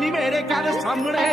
ਨਹੀਂ ਮੇਰੇ ਘਰ ਸਾਹਮਣੇ।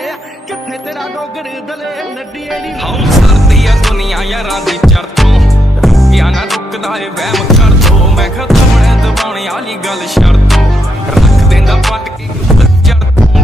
ਕਿੱਥੇ ਤੇਰਾ ਡੋਗਰ ਦਲੇ ਨੱਡੀਏ ਨਹੀਂ ਹਾਉ ਸਰਦੀ ਆ ਦੁਨੀਆ ਯਾਰਾਂ ਦੀ ਚੜ ਰੁਕਿਆ ਨਾ ਰੁਕਦਾ ਏ ਵਹਿਮ ਕਰ ਦੋ ਮੈਂ ਖਤਮਣੇ ਦਬਾਉਣੇ ਵਾਲੀ ਗੱਲ ਛੱਡ। ਰੱਖ ਦਿੰਦਾ ਪੱਟ ਕੇ ਚੜ ਤੋਂ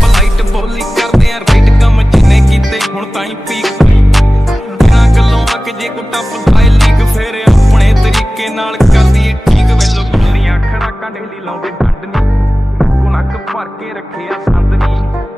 ਪਲਾਈਟ ਬੋਲੀ ਕਰਦੇ ਆ ਰਾਈਟ ਕੰਮ ਜਿੰਨੇ ਕੀਤੇ ਹੁਣ ਤਾਂ ਹੀ ਪੀਕ ਬਿਨਾਂ ਗੱਲੋਂ ਅੱਕ ਜੇ ਕੋ ਟੱਪ ਲਾਇ ਲੀਕ ਫੇਰ ਆਪਣੇ ਤਰੀਕੇ ਨਾਲ ਕਰਦੀ ਠੀਕ ਵੇਲੋ ਕੁੜੀਆਂ ਖੜਾਕਾਂ ਡੇਲੀ ਲਾਉਂਦੇ ਕੇ ਰੱਖਿਆ ਸੰਤ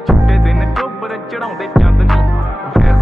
ਛੁੱਟੇ ਦਿਨ ਚੋਬਰ ਚੜਾਉਂਦੇ ਚੰਦਨੀ